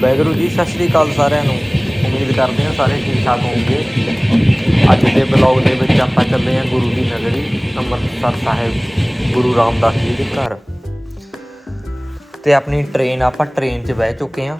ਵਾਹਿਗੁਰੂ ਜੀ ਸਤਿ ਸ਼੍ਰੀ ਅਕਾਲ ਸਾਰਿਆਂ ਨੂੰ। ਉਮੀਦ ਕਰਦੇ ਹਾਂ ਸਾਰੇ ਠੀਕ ਠਾਕ ਹੋਵੋਗੇ। ਅੱਜ ਦੇ ਬਲੌਗ ਦੇ ਵਿੱਚ ਆਪਾਂ ਚੱਲੇ ਹਾਂ ਗੁਰੂ ਦੀ ਨਗਰੀ ਅੰਮ੍ਰਿਤਸਰ ਸਾਹਿਬ ਗੁਰੂ ਰਾਮਦਾਸ ਜੀ ਦੇ ਘਰ। ਤੇ ਆਪਣੀ ਟ੍ਰੇਨ ਆਪਾਂ ਟ੍ਰੇਨ 'ਚ ਬਹਿ ਚੁੱਕੇ ਹਾਂ।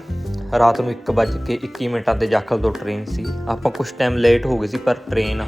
ਰਾਤ ਨੂੰ 1:21 ਮਿੰਟਾਂ ਤੇ ਜਾਖਲ ਤੋਂ ਟ੍ਰੇਨ ਸੀ। ਆਪਾਂ ਕੁਝ ਟਾਈਮ ਲੇਟ ਹੋ ਗਏ ਸੀ ਪਰ ਟ੍ਰੇਨ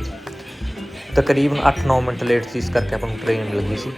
ਤਕਰੀਬਨ 8-9 ਮਿੰਟ ਲੇਟ ਸੀ ਇਸ ਕਰਕੇ ਆਪਾਂ ਨੂੰ ਟ੍ਰੇਨ ਮਿਲ ਗਈ ਸੀ।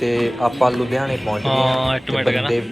ਤੇ ਆਪਾਂ ਲੁਧਿਆਣੇ ਪਹੁੰਚ ਗਏ ਹਾਂ, ਤੇ ਇੱਕ ਮਿੰਟ ਕਹਿਣਾ। ਬੰਦੇ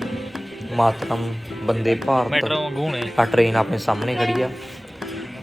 ਮਾਤਰਮ ਬੰਦੇ ਭਾਰਤ ਮੈਟਰੋ ਨੇ ਆ ਟ੍ਰੇਨ ਆਪਣੇ ਸਾਹਮਣੇ ਖੜੀ ਆ।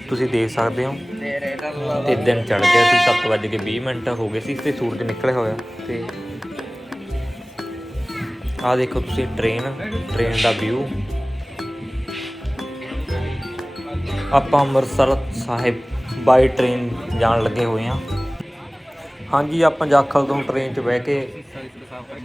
ਤੁਸੀਂ ਦੇਖ ਸਕਦੇ ਹੋ। ਤੇ ਦਿਨ ਚੜ ਗਿਆ ਸੀ 7:20 ਮਿੰਟ ਹੋ ਗਏ ਸੀ ਤੇ ਸੂਰਜ ਨਿਕਲਿਆ ਹੋਇਆ। ਤੇ ਆ ਦੇਖੋ ਤੁਸੀਂ ਟ੍ਰੇਨ ਟ੍ਰੇਨ ਦਾ ਵਿਊ ਆਪਾਂ ਅੰਮ੍ਰਿਤਸਰ ਸਾਹਿਬ ਬਾਈ ਟ੍ਰੇਨ ਜਾਣ ਲੱਗੇ ਹੋਏ ਆ ਹਾਂਜੀ ਆਪਾਂ ਜਾਖਲ ਤੋਂ ਟ੍ਰੇਨ 'ਚ ਬਹਿ ਕੇ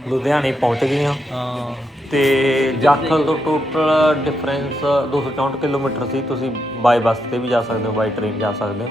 ਲੁਧਿਆਣੇ ਪਹੁੰਚ ਗਏ ਆ ਹਾਂ। ਤੇ ਜਾਖਲ ਤੋਂ ਟੋਟਲ ਡਿਫਰੈਂਸ 264 ਕਿਲੋਮੀਟਰ ਸੀ। ਤੁਸੀਂ ਬਾਈ ਬੱਸ ਤੇ ਵੀ ਜਾ ਸਕਦੇ ਹੋ ਬਾਈ ਟ੍ਰੇਨ ਜਾ ਸਕਦੇ ਹੋ।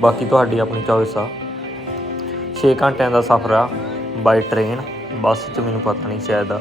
ਬਾਕੀ ਤੁਹਾਡੀ ਆਪਣੀ ਚੋਇਸ ਆ। 6 ਘੰਟਿਆਂ ਦਾ ਸਫ਼ਰ ਆ ਬਾਈ ਟ੍ਰੇਨ, ਬੱਸ 'ਚ ਮੈਨੂੰ ਪਤਾ ਨਹੀਂ ਸ਼ਾਇਦ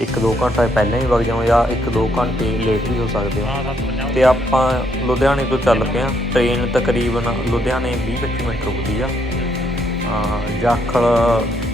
1-2 ਘੰਟਾ ਪਹਿਲਾਂ ਹੀ ਵਗ ਜਾਓ ਜਾਂ 1-2 ਘੰਟੇ ਲੇਟ ਵੀ ਹੋ ਸਕਦੇ ਹੋ ਹਾਂ 750 ਤੇ ਆਪਾਂ ਲੁਧਿਆਣੇ ਤੋਂ ਚੱਲ ਪਏ ਆ। ਟ੍ਰੇਨ ਤਕਰੀਬਨ ਲੁਧਿਆਣੇ 20-25 ਮਿੰਟ ਰੁਕਦੀ ਆ। ਅਹ ਜਾਖਲ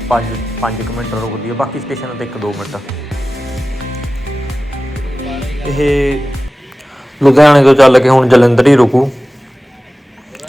5 5 ਮਿੰਟ ਰੁਕਦੀ ਆ। ਬਾਕੀ ਸਟੇਸ਼ਨ ਤੇ 1-2 ਮਿੰਟ। ਇਹ ਲੁਧਿਆਣੇ ਤੋਂ ਚੱਲ ਕੇ ਹੁਣ ਜਲੰਧਰ ਹੀ ਰੁਕੂ।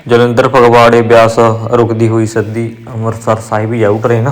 ਜਲੰਧਰ, ਫਗਵਾੜੇ, ਬਿਆਸ ਰੁਕਦੀ ਹੋਈ ਸਿੱਧੀ ਅੰਮ੍ਰਿਤਸਰ ਸਾਹਿਬ ਹੀ ਜਾਊ ਟ੍ਰੇਨ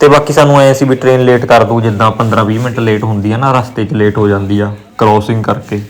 ਤੇ ਬਾਕੀ ਸਾਨੂੰ ਐ ਸੀ ਵੀ ਟ੍ਰੇਨ ਲੇਟ ਕਰ ਦੂ ਜਿੱਦਾਂ 15-20 ਮਿੰਟ ਲੇਟ ਹੁੰਦੀ ਆ ਨਾ, ਰਸਤੇ 'ਚ ਲੇਟ ਹੋ ਜਾਂਦੀ ਆ ਕ੍ਰੋਸਿੰਗ ਕਰਕੇ।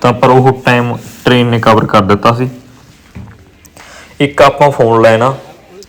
ਤਾਂ ਪਰ ਉਹ ਟਾਈਮ ਟ੍ਰੇਨ ਨੇ ਕਵਰ ਕਰ ਦਿੱਤਾ ਸੀ। ਇੱਕ ਆਪਾਂ ਫੋਨ ਲੈਣਾ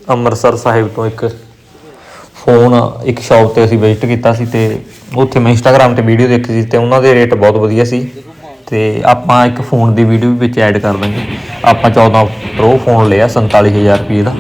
ਅੰਮ੍ਰਿਤਸਰ ਸਾਹਿਬ ਤੋਂ ਇੱਕ ਫੋਨ ਇੱਕ ਸ਼ਾਪ ਤੇ ਅਸੀਂ ਵਿਜ਼ਿਟ ਕੀਤਾ ਸੀ ਤੇ ਉੱਥੇ ਮੈਂ ਇੰਸਟਾਗ੍ਰam ਤੇ ਵੀਡੀਓ ਦੇਖੀ ਸੀ ਤੇ ਉਹਨਾਂ ਦੇ ਰੇਟ ਬਹੁਤ ਵਧੀਆ ਸੀ ਤੇ ਆਪਾਂ ਇੱਕ ਫੋਨ ਦੀ ਵੀਡੀਓ ਵੀ ਵਿੱਚ ਐਡ ਕਰ ਦਾਂਗੇ ਆਪਾਂ 14 ਪ੍ਰੋ ਫੋਨ ਲਿਆ 47000 ਰੁਪਏ ਦਾ।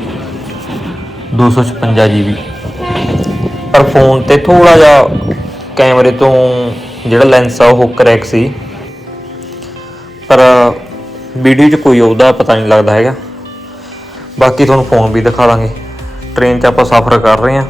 256 GB ਪਰ ਫੋਨ ਤੇ ਥੋੜਾ ਜਿਹਾ ਕੈਮਰੇ ਤੋਂ ਜਿਹੜਾ ਲੈਂਸ ਆ, ਉਹ ਕਰੈਕ ਸੀ। ਪਰ ਵੀਡੀਓ 'ਚ ਕੋਈ ਉਹਦਾ ਪਤਾ ਨਹੀਂ ਲੱਗਦਾ ਹੈਗਾ। ਬਾਕੀ ਤੁਹਾਨੂੰ ਫੋਨ ਵੀ ਦਿਖਾ ਦਾਂਗੇ। ਟ੍ਰੇਨ 'ਚ ਆਪਾਂ ਸਫ਼ਰ ਕਰ ਰਹੇ ਹਾਂ।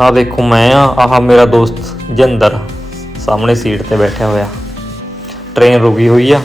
ਆਹ ਦੇਖੋ ਮੈਂ ਆ, ਆਹ ਮੇਰਾ ਦੋਸਤ ਜਿੰਦਰ ਸਾਹਮਣੇ ਸੀਟ ਤੇ ਬੈਠਿਆ ਹੋਇਆ। ਟ੍ਰੇਨ ਰੁਕੀ ਹੋਈ ਆ।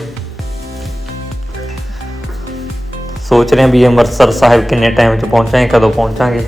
ਸੋਚ ਰਹੇ ਹਾਂ ਵੀ ਅੰਮ੍ਰਿਤਸਰ ਸਾਹਿਬ ਕਿੰਨੇ ਟਾਈਮ 'ਚ ਪਹੁੰਚਾਂਗੇ, ਕਦੋਂ ਪਹੁੰਚਾਂਗੇ।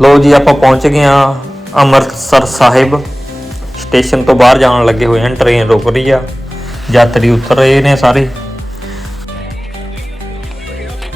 ਲੋ ਜੀ, ਆਪਾਂ ਪਹੁੰਚ ਗਏ ਆ ਅੰਮ੍ਰਿਤਸਰ ਸਾਹਿਬ। ਸਟੇਸ਼ਨ ਤੋਂ ਬਾਹਰ ਜਾਣ ਲੱਗੇ ਹੋਏ ਹਨ ਟ੍ਰੇਨ ਰੁਕ ਰਹੀ ਆ। ਯਾਤਰੀ ਉਤਰ ਰਹੇ ਨੇ ਸਾਰੇ।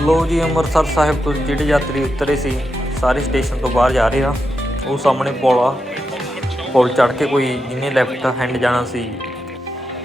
ਲੋ ਜੀ, ਅੰਮ੍ਰਿਤਸਰ ਸਾਹਿਬ ਤੋਂ ਜਿਹੜੇ ਯਾਤਰੀ ਉਤਰੇ ਸੀ, ਸਾਰੇ ਸਟੇਸ਼ਨ ਤੋਂ ਬਾਹਰ ਜਾ ਰਹੇ ਆ। ਉਹ ਸਾਹਮਣੇ ਪੁਲ ਆ ਪੁਲ ਚੜ ਕੇ ਕੋਈ ਜਿਹਨੇ ਲੈਫਟ ਹੈਂਡ ਜਾਣਾ ਸੀ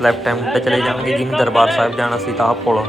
ਲੈਫਟ ਹੈਂਡ ਤੇ ਚਲੇ ਜਾਣਗੇ, ਜਿਹਨੇ ਦਰਬਾਰ ਸਾਹਿਬ ਜਾਣਾ ਸੀ ਤਾਂ ਆਹ ਪੁਲ,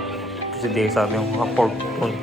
ਤੁਸੀਂ ਦੇਖ ਸਕਦੇ ਹੋ, ਆਹ ਪੁਲ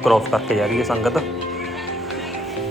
ਕ੍ਰੋਸ ਕਰਕੇ ਜਾ ਰਹੀ ਹੈ ਸੰਗਤ।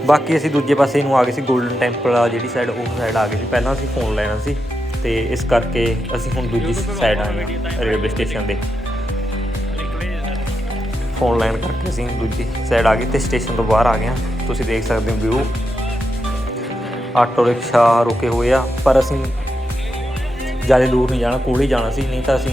ਬਾਕੀ ਅਸੀਂ ਦੂਜੇ ਪਾਸੇ ਨੂੰ ਆ ਗਏ ਸੀ 골ਡਨ ਟੈਂਪਲ ਆ ਜਿਹੜੀ ਸਾਈਡ ਉਹ ਸਾਈਡ ਆ ਗਏ ਸੀ, ਪਹਿਲਾਂ ਅਸੀਂ ਫੋਨ ਲੈਣਾ ਸੀ ਤੇ ਇਸ ਕਰਕੇ ਅਸੀਂ ਹੁਣ ਦੂਜੀ ਸਾਈਡ ਆਏ ਹਾਂ ਰੇਲਵੇ ਸਟੇਸ਼ਨ ਦੇ। ਫੋਨ ਲੈਣ ਕਰਕੇ ਅਸੀਂ ਦੂਜੀ ਸਾਈਡ ਆ ਗਏ ਤੇ ਸਟੇਸ਼ਨ ਤੋਂ ਬਾਹਰ ਆ ਗਏ ਹਾਂ। ਤੁਸੀਂ ਦੇਖ ਸਕਦੇ ਹੋ ਵਿਊ ਆਟੋ ਰਿਕਸ਼ਾ ਰੁਕੇ ਹੋਏ ਆ ਪਰ ਅਸੀਂ ਜ਼ਿਆਦਾ ਦੂਰ ਨਹੀਂ ਜਾਣਾ ਕੋਲ ਹੀ ਜਾਣਾ ਸੀ ਨਹੀਂ ਤਾਂ ਅਸੀਂ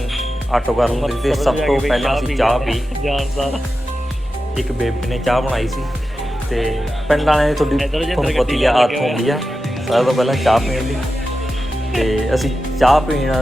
ਆਟੋ ਕਰ ਲੈਂਦੇ ਤੇ ਸਭ ਤੋਂ ਪਹਿਲਾਂ ਅਸੀਂ ਚਾਹ ਪੀ। ਇੱਕ ਬੇਬੀ ਨੇ ਚਾਹ ਬਣਾਈ ਸੀ ਤੇ ਪਿੰਡਾਂ ਵਾਲੇ ਦੀ ਤੁਹਾਡੀ ਤੁਹਾਨੂੰ ਪਤਾ ਆ ਆਦਤ ਹੁੰਦੀ ਆ। ਸਾਰਿਆਂ ਤੋਂ ਪਹਿਲਾਂ ਚਾਹ ਪੀਣ ਦੀ ਤੇ ਅਸੀਂ ਚਾਹ ਪੀਣ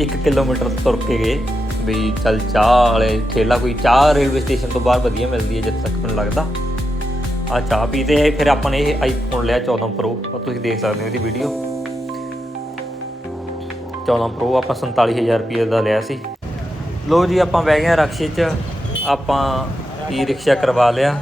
1 ਕਿਲੋਮੀਟਰ ਤੁਰ ਕੇ ਗਏ। ਵੀ ਚੱਲ ਚਾਹ ਵਾਲੇ ਠੇਲਾ ਕੋਈ ਚਾਹ ਰੇਲਵੇ ਸਟੇਸ਼ਨ ਤੋਂ ਬਾਹਰ ਵਧੀਆ ਮਿਲਦੀ ਹੈ ਜਿੱਥੇ ਤੱਕ ਮੈਨੂੰ ਲੱਗਦਾ। ਆ ਚਾਹ ਪੀਤੇ ਫਿਰ ਆਪਾਂ ਨੇ ਇਹ ਆਈਫੋਨ ਲਿਆ 14 ਪ੍ਰੋ ਤੁਸੀਂ ਦੇਖ ਸਕਦੇ ਹੋ ਇਹਦੀ ਵੀਡੀਓ 14 ਪ੍ਰੋ ਆਪਾਂ 47000 ਰੁਪਏ ਦਾ ਲਿਆ ਸੀ। ਲੋ ਜੀ, ਆਪਾਂ ਬਹਿ ਗਏ ਰਕਸ਼ੇ 'ਚ। ਆਪਾਂ ਈ ਰਿਕਸ਼ਾ ਕਰਵਾ ਲਿਆ।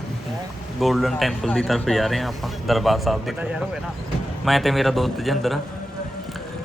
ਗੋਲਡਨ ਟੈਂਪਲ ਦੀ ਤਰਫ ਜਾ ਰਹੇ ਹਾਂ ਆਪਾਂ, ਦਰਬਾਰ ਸਾਹਿਬ ਦੀ ਤਰਫ। ਮੈਂ ਤੇ ਮੇਰਾ ਦੋਸਤ ਜਿੰਦਰ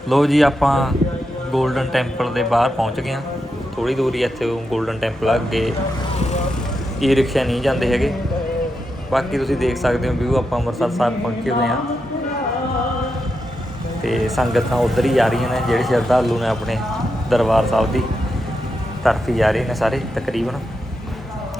ਲੋ ਜੀ, ਆਪਾਂ ਗੋਲਡਨ ਟੈਂਪਲ ਦੇ ਬਾਹਰ ਪਹੁੰਚ ਗਏ ਹਾਂ। ਥੋੜੀ ਦੂਰੀ ਇੱਥੇ 골ਡਨ ਟੈਂਪਲ ਆ ਅੱਗੇ। ਈ ਰਿਕਸ਼ਾ ਨਹੀਂ ਜਾਂਦੇ ਹੈਗੇ। ਬਾਕੀ ਤੁਸੀਂ ਦੇਖ ਸਕਦੇ ਹੋ ਵਿਊ, ਆਪਾਂ ਅੰਮ੍ਰਿਤਸਰ ਸਾਹਿਬ ਪਹੁੰਚੇ ਹੋਏ ਹਾਂ। ਤੇ ਸੰਗਤਾਂ ਉਧਰ ਹੀ ਜਾ ਰਹੀਆਂ ਨੇ, ਜਿਹੜੇ ਸ਼ਰਧਾਲੂ ਨੇ ਆਪਣੇ ਦਰਬਾਰ ਸਾਹਿਬ ਦੀ। ਤਰਫ ਹੀ ਜਾ ਰਹੇ ਨੇ ਸਾਰੇ, ਤਕਰੀਬਨ।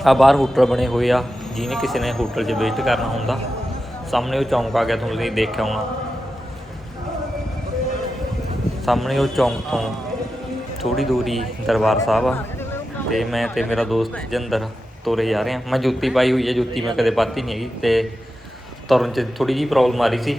ਆ ਬਾਹਰ ਹੋਟਲ ਬਣੇ ਹੋਏ ਆ, ਜਿਹਨੇ ਕਿਸੇ ਨੇ ਹੋਟਲ 'ਚ ਵਿਜ਼ਿਟ ਕਰਨਾ ਹੁੰਦਾ। ਸਾਹਮਣੇ ਉਹ ਚੌਂਕ ਆ ਗਿਆ, ਤੁਹਾਨੂੰ ਤੁਸੀਂ ਦੇਖਿਆ ਹੋਣਾ ਸਾਹਮਣੇ ਉਹ ਚੌਂਕ ਤੋਂ ਥੋੜੀ ਦੂਰੀ ਦਰਬਾਰ ਸਾਹਿਬ ਆ ਤੇ ਮੈਂ ਤੇ ਮੇਰਾ ਦੋਸਤ ਜਿੰਦਰ ਤੋਰੇ ਜਾ ਰਹੇ ਹਾਂ। ਮੈਂ ਜੁੱਤੀ ਪਾਈ ਹੋਈ ਹੈ, ਜੁੱਤੀ ਮੈਂ ਕਦੇ ਪਾਤੀ ਨਹੀਂ ਹੈਗੀ ਤੇ ਤੁਰਨ ਚ ਥੋੜੀ ਜਿਹੀ ਪ੍ਰੋਬਲਮ ਆ ਰਹੀ ਸੀ।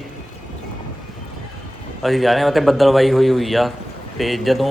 ਅਸੀਂ ਜਾ ਰਹੇ ਹਾਂ ਤੇ ਬੱਦਲਵਾਈ ਹੋਈ ਹੋਈ ਆ ਤੇ ਜਦੋਂ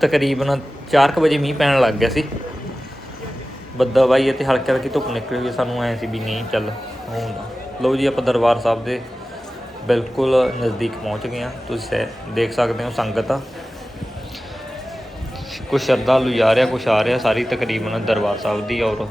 ਤਕਰੀਬਨ 4:00 ਵਜੇ ਮੀਂਹ ਪੈਣ ਲੱਗ ਗਿਆ ਸੀ। ਬੱਦਲਵਾਈ ਅਤੇ ਹਲਕੀ ਹਲਕੀ ਧੁੱਪ ਨਿਕਲੀ ਹੋਈ ਸਾਨੂੰ ਐ ਸੀ ਵੀ ਨਹੀਂ ਚੱਲ ਹੁੰਦਾ ਲਓ ਜੀ, ਆਪਾਂ ਦਰਬਾਰ ਸਾਹਿਬ ਦੇ ਬਿਲਕੁਲ ਨਜ਼ਦੀਕ ਪਹੁੰਚ ਗਏ ਆ ਤੁਸੀਂ ਦੇਖ ਸਕਦੇ ਹੋ ਸੰਗਤ ਆ। ਕੁਛ ਸ਼ਰਧਾਲੂ ਜਾ ਰਿਹਾ, ਕੁਛ ਆ ਰਿਹਾ, ਸਾਰੀ ਤਕਰੀਬਨ ਦਰਬਾਰ ਸਾਹਿਬ ਦੀ ਔਰ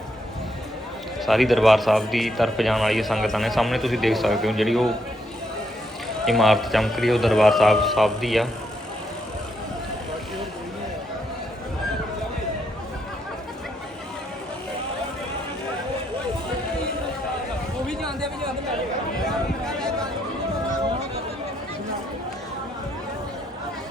ਸਾਰੀ ਦਰਬਾਰ ਸਾਹਿਬ ਦੀ ਤਰਫ ਜਾਣ ਵਾਲੀ ਸੰਗਤਾਂ ਨੇ। ਸਾਹਮਣੇ ਤੁਸੀਂ ਦੇਖ ਸਕਦੇ ਹੋ ਜਿਹੜੀ ਉਹ ਇਮਾਰਤ ਚਮਕ ਰਹੀ ਉਹ ਦਰਬਾਰ ਸਾਹਿਬ ਸਾਹਿਬ ਦੀ ਆ।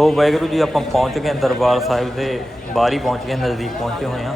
ਲੋ ਵਾਹਿਗੁਰੂ ਜੀ, ਆਪਾਂ ਪਹੁੰਚ ਗਏ ਦਰਬਾਰ ਸਾਹਿਬ ਦੇ ਬਾਹਰ ਹੀ ਪਹੁੰਚ ਗਏ ਨਜ਼ਦੀਕ ਪਹੁੰਚੇ ਹੋਏ ਆ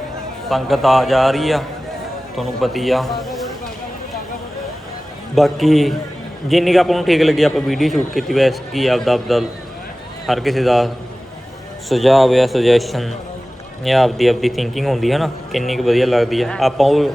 ਸੰਗਤ ਆ ਜਾ ਰਹੀ ਆ, ਤੁਹਾਨੂੰ ਪਤੀ ਆ। ਬਾਕੀ ਜਿੰਨੀ ਕੁ ਆਪਾਂ ਨੂੰ ਠੀਕ ਲੱਗੀ, ਆਪਾਂ ਵੀਡੀਓ ਸ਼ੂਟ ਕੀਤੀ, ਵੈਸ ਕੀ ਆਪਦਾ ਆਪਦਾ ਹਰ ਕਿਸੇ ਦਾ ਸੁਝਾਅ ਜਾਂ ਸੁਜੈਸ਼ਨ ਜਾਂ ਆਪਦੀ ਆਪਦੀ ਥਿੰਕਿੰਗ ਹੁੰਦੀ ਹੈ ਨਾ, ਕਿੰਨੀ ਕੁ ਵਧੀਆ ਲੱਗਦੀ ਆ। ਆਪਾਂ ਉਹ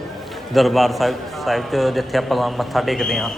ਦਰਬਾਰ ਸਾਹਿਬ ਸਾਹਿਬ 'ਚ ਜਿੱਥੇ ਆਪਾਂ ਮੱਥਾ ਟੇਕਦੇ ਆ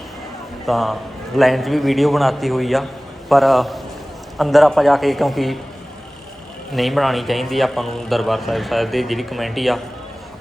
ਤਾਂ ਲਾਈਨ 'ਚ ਵੀ ਵੀਡੀਓ ਬਣਾਤੀ ਹੋਈ ਆ, ਪਰ ਅੰਦਰ ਆਪਾਂ ਜਾ ਕੇ ਕਿਉਂਕਿ ਨਹੀਂ ਬਣਾਉਣੀ ਚਾਹੀਦੀ ਆਪਾਂ ਨੂੰ ਦਰਬਾਰ ਸਾਹਿਬ ਸਾਹਿਬ ਦੀ ਜਿਹੜੀ ਕਮੈਂਟੀ ਆ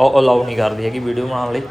ਉਹ ਅਲਾਉ ਨਹੀਂ ਕਰਦੀ ਹੈਗੀ ਵੀਡੀਓ ਬਣਾਉਣ ਲਈ।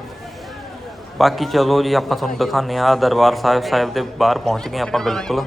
ਬਾਕੀ ਚਲੋ ਜੀ ਆਪਾਂ ਤੁਹਾਨੂੰ ਦਿਖਾਉਂਦੇ ਆ ਦਰਬਾਰ ਸਾਹਿਬ ਸਾਹਿਬ ਦੇ ਬਾਹਰ ਪਹੁੰਚ ਗਏ ਆਪਾਂ ਬਿਲਕੁਲ।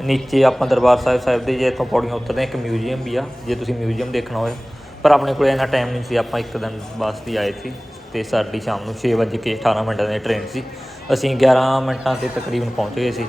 ਨੀਚੇ ਆਪਾਂ ਦਰਬਾਰ ਸਾਹਿਬ ਸਾਹਿਬ ਦੇ ਜੇ ਇੱਥੋਂ ਪੌੜੀਆਂ ਉਤਰਦੇ ਹਾਂ, ਇੱਕ ਮਿਊਜ਼ੀਅਮ ਵੀ ਆ ਜੇ ਤੁਸੀਂ ਮਿਊਜ਼ੀਅਮ ਦੇਖਣਾ ਹੋਵੇ। ਪਰ ਆਪਣੇ ਕੋਲ ਇੰਨਾ ਟਾਈਮ ਨਹੀਂ ਸੀ ਆਪਾਂ ਇੱਕ ਦਿਨ ਵਾਸਤੇ ਹੀ ਆਏ ਸੀ ਤੇ ਸਾਡੀ ਸ਼ਾਮ ਨੂੰ 6:18 ਮਿੰਟਾਂ ਦੀ ਟ੍ਰੇਨ ਸੀ। ਅਸੀਂ 11 ਮਿੰਟਾਂ ਤੇ ਤਕਰੀਬਨ ਪਹੁੰਚ ਗਏ ਸੀ।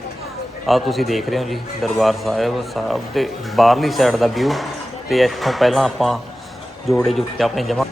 ਆਹ ਤੁਸੀਂ ਦੇਖ ਰਹੇ ਹੋ ਜੀ ਦਰਬਾਰ ਸਾਹਿਬ ਸਾਹਿਬ ਦੇ ਬਾਹਰਲੀ ਸਾਈਡ ਦਾ ਵਿਊ ਤੇ ਇੱਥੋਂ ਪਹਿਲਾਂ ਆਪਾਂ ਜੋੜੇ ਜੁੱਤੇ ਆਪਣੇ ਜਮਾ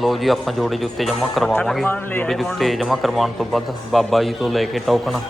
ਲੋ ਜੀ ਆਪਾਂ ਜੋੜੇ ਜੁੱਤੇ ਜਮਾ ਕਰਵਾਵਾਂਗੇ। ਜੋੜੇ ਜੁੱਤੇ ਜਮਾ ਕਰਵਾਉਣ ਤੋਂ ਬਾਅਦ ਬਾਬਾ ਜੀ ਤੋਂ ਲੈ ਕੇ ਟੋਕਨ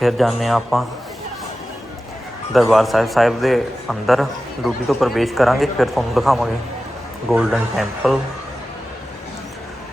ਫਿਰ ਜਾਂਦੇ ਆ ਆਪਾਂ ਦਰਬਾਰ ਸਾਹਿਬ। ਸਾਹਿਬ ਦੇ ਅੰਦਰ ਡਿਊਟੀ ਤੋਂ ਪ੍ਰਵੇਸ਼ ਕਰਾਂਗੇ ਫਿਰ ਤੁਹਾਨੂੰ ਦਿਖਾਵਾਂਗੇ 골ਡਨ ਟੈਂਪਲ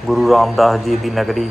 ਗੁਰੂ ਰਾਮਦਾਸ ਜੀ ਦੀ ਨਗਰੀ।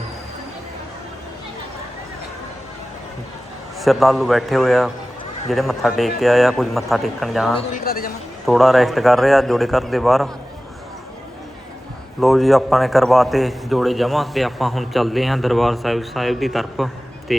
ਸ਼ਰਧਾਲੂ ਬੈਠੇ ਹੋਏ ਆ, ਜਿਹੜੇ ਮੱਥਾ ਟੇਕ ਕੇ ਆਏ ਆ, ਕੁਝ ਮੱਥਾ ਟੇਕਣ ਜਾਣ। ਥੋੜਾ ਰੈਸਟ ਕਰ ਰਹੇ ਆ, ਜੋੜੇ ਘਰ ਦੇ ਬਾਹਰ। ਲੋ ਜੀ, ਆਪਾਂ ਨੇ ਕਰਵਾਤੇ ਜੋੜੇ ਜਮਾ ਤੇ ਆਪਾਂ ਹੁਣ ਚੱਲਦੇ ਹਾਂ ਦਰਬਾਰ ਸਾਹਿਬ ਸਾਹਿਬ ਦੀ ਤਰਫ। ਤੇ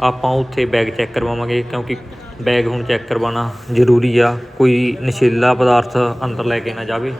ਆਪਾਂ ਉੱਥੇ ਬੈਗ ਚੈੱਕ ਕਰਵਾਵਾਂਗੇ, ਕਿਉਂਕਿ ਬੈਗ ਹੁਣ ਚੈੱਕ ਕਰਵਾਉਣਾ ਜ਼ਰੂਰੀ ਆ। ਕੋਈ ਨਸ਼ੀਲਾ ਪਦਾਰਥ ਅੰਦਰ ਲੈ ਕੇ ਨਾ ਜਾਵੇ,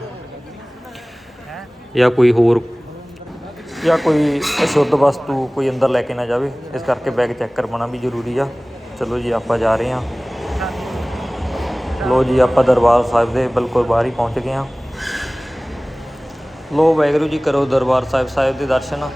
ਜਾਂ ਕੋਈ ਹੋਰ ਜਾਂ ਕੋਈ ਅਸ਼ੁੱਧ ਵਸਤੂ ਕੋਈ ਅੰਦਰ ਲੈ ਕੇ ਨਾ ਜਾਵੇ, ਇਸ ਕਰਕੇ ਬੈਗ ਚੈੱਕ ਕਰਵਾਉਣਾ ਵੀ ਜ਼ਰੂਰੀ ਆ। ਚਲੋ ਜੀ, ਆਪਾਂ ਜਾ ਰਹੇ ਹਾਂ। ਲੋ ਜੀ, ਆਪਾਂ ਦਰਬਾਰ ਸਾਹਿਬ ਦੇ ਬਿਲਕੁਲ ਬਾਹਰ ਹੀ ਪਹੁੰਚ ਗਏ ਹਾਂ। ਲੋ ਵਾਹਿਗੁਰੂ ਜੀ, ਕਰੋ ਦਰਬਾਰ ਸਾਹਿਬ ਸਾਹਿਬ ਦੇ ਦਰਸ਼ਨ।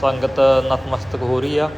ਸੰਗਤ ਨਤਮਸਤਕ ਹੋ ਰਹੀ ਆ।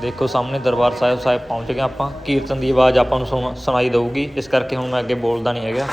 ਦੇਖੋ, ਸਾਹਮਣੇ ਦਰਬਾਰ ਸਾਹਿਬ ਸਾਹਿਬ ਪਹੁੰਚ ਗਏ ਆਪਾਂ। ਕੀਰਤਨ ਦੀ ਆਵਾਜ਼ ਆਪਾਂ ਨੂੰ ਸੁਣ- ਸੁਣਾਈ ਦੇਊਗੀ। ਇਸ ਕਰਕੇ ਹੁਣ ਮੈਂ ਅੱਗੇ ਬੋਲਦਾ ਨਹੀਂ ਹੈਗਾ।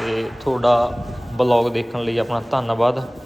ਤੇ ਤੁਹਾਡਾ ਬਲੌਗ ਦੇਖਣ ਲਈ ਆਪਣਾ ਧੰਨਵਾਦ।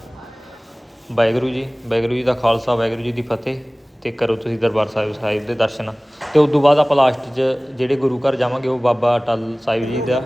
ਵਾਹਿਗੁਰੂ ਜੀ ਵਾਹਿਗੁਰੂ ਜੀ ਦਾ ਖਾਲਸਾ, ਵਾਹਿਗੁਰੂ ਜੀ ਦੀ ਫਤਿਹ ਤੇ ਕਰੋ ਤੁਸੀਂ ਦਰਬਾਰ ਸਾਹਿਬ ਸਾਹਿਬ ਦੇ ਦਰਸ਼ਨ। ਤੇ ਉਸ ਤੋਂ ਬਾਅਦ ਆਪਾਂ ਲਾਸਟ 'ਚ ਜਿਹੜੇ ਗੁਰੂ ਘਰ ਜਾਵਾਂਗੇ, ਉਹ ਬਾਬਾ ਅਟਲ ਸਾਹਿਬ ਜੀ ਦਾ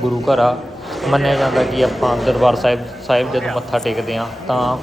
ਗੁਰੂ ਘਰ ਆ। ਮੰਨਿਆ ਜਾਂਦਾ ਕਿ ਆਪਾਂ ਦਰਬਾਰ ਸਾਹਿਬ ਸਾਹਿਬ ਜਦੋਂ ਮੱਥਾ ਟੇਕਦੇ ਆ ਤਾਂ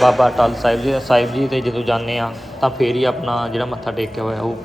ਬਾਬਾ ਅਟਲ ਸਾਹਿਬ ਜੀ ਸਾਹਿਬ ਜੀ ਤੇ ਜਦੋਂ ਜਾਂਦੇ ਆ ਤਾਂ ਫੇਰ ਹੀ ਆਪਣਾ ਜਿਹੜਾ ਮੱਥਾ ਟੇਕਿਆ ਹੋਇਆ, ਉਹ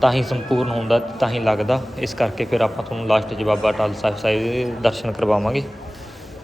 ਤਾਂ ਹੀ ਸੰਪੂਰਨ ਹੁੰਦਾ, ਤਾਂ ਹੀ ਲੱਗਦਾ। ਇਸ ਕਰਕੇ ਫਿਰ ਆਪਾਂ ਤੁਹਾਨੂੰ ਲਾਸਟ 'ਚ ਬਾਬਾ ਅਟਲ ਸਾਹਿਬ ਸਾਹਿਬ ਦੇ ਦਰਸ਼ਨ ਕਰਵਾਵਾਂਗੇ।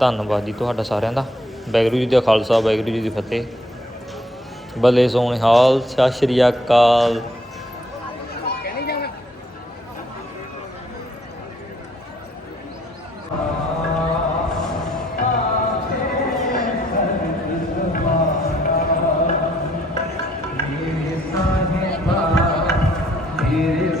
ਧੰਨਵਾਦ ਜੀ ਤੁਹਾਡਾ ਸਾਰਿਆਂ ਦਾ। ਵਾਹਿਗੁਰੂ ਜੀ ਦਾ ਖਾਲਸਾ, ਵਾਹਿਗੁਰੂ ਜੀ ਦੀ ਫਤਿਹ ਬੱਲੇ ਸੋਹਣੇ ਹਾਲ, ਸਤਿ ਸ਼੍ਰੀ ਅਕਾਲ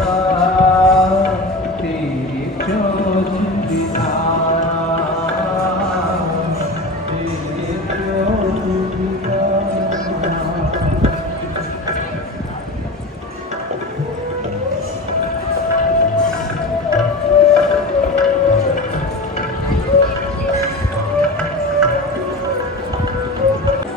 Bye.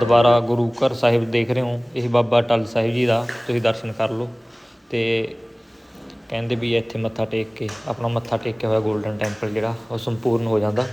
ਦੁਬਾਰਾ ਗੁਰੂ ਘਰ ਸਾਹਿਬ ਦੇਖ ਰਹੇ ਹੋ, ਇਹ ਬਾਬਾ ਟੱਲ ਸਾਹਿਬ ਜੀ ਦਾ, ਤੁਸੀਂ ਦਰਸ਼ਨ ਕਰ ਲਓ। ਤੇ ਕਹਿੰਦੇ ਵੀ ਇੱਥੇ ਮੱਥਾ ਟੇਕ ਕੇ, ਆਪਣਾ ਮੱਥਾ ਟੇਕਿਆ ਹੋਇਆ ਗੋਲਡਨ ਟੈਂਪਲ ਜਿਹੜਾ, ਉਹ ਸੰਪੂਰਨ ਹੋ ਜਾਂਦਾ।